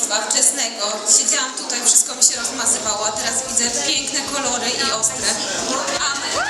wczesnego. Siedziałam tutaj, wszystko mi się rozmazywało, a teraz widzę piękne kolory i ostre. Amen.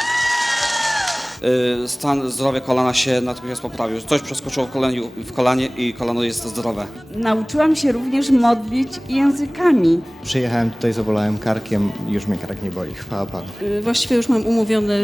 Y, Stan zdrowia kolana się natychmiast poprawił. Coś przeskoczyło w, koleniu, w kolanie i kolano jest zdrowe. Nauczyłam się również modlić językami. Przyjechałem tutaj, zabolałem karkiem, już mnie kark nie boli, chwała Panu. Y, Właściwie już mam umówione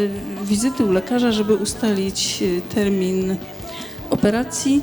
wizyty u lekarza, żeby ustalić y, termin operacji.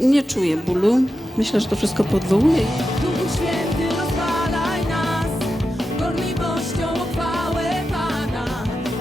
Nie czuję bólu. Myślę, że to wszystko podwołuje. Duchu Święty rozpalaj nas gorliwością o chwałę Pana.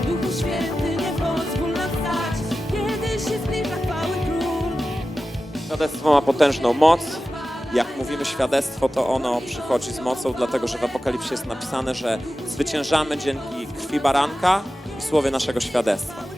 Duchu Święty nie pozwól nam stać, kiedy się zbliża chwały Król. Świadectwo ma potężną moc. Jak mówimy świadectwo, to ono przychodzi z mocą, dlatego że w Apokalipsie jest napisane, że zwyciężamy dzięki krwi baranka i słowie naszego świadectwa.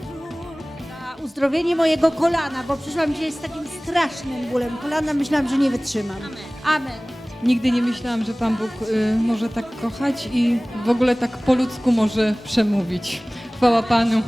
Uzdrowienie mojego kolana, bo przyszłam dzisiaj z takim strasznym bólem kolana. Myślałam, że nie wytrzymam. Amen. Nigdy nie myślałam, że Pan Bóg y, może tak kochać i w ogóle tak po ludzku może przemówić. Chwała Panu.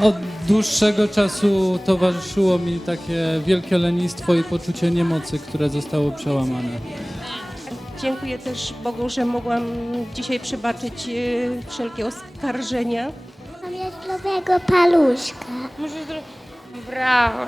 Od dłuższego czasu towarzyszyło mi takie wielkie lenistwo i poczucie niemocy, które zostało przełamane. Dziękuję też Bogu, że mogłam dzisiaj przebaczyć e, wszelkie oskarżenia. Mam jastrowego paluszka. Brawo.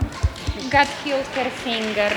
God healed her finger.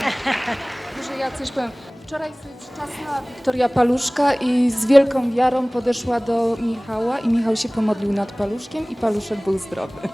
Może ja coś powiem. Wczoraj sobie przyczasnęła Wiktoria Paluszka i z wielką wiarą podeszła do Michała i Michał się pomodlił nad paluszkiem i paluszek był zdrowy.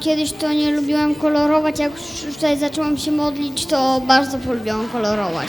Kiedyś to nie lubiłam kolorować, jak już tutaj zaczęłam się modlić, to bardzo polubiłam kolorować.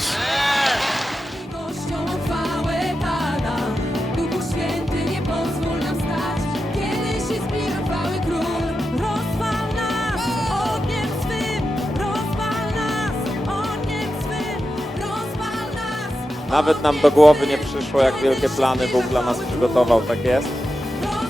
Nawet nam do głowy nie przyszło, jak wielkie plany Bóg dla nas przygotował, tak jest?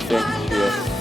Dzięki Ci jest.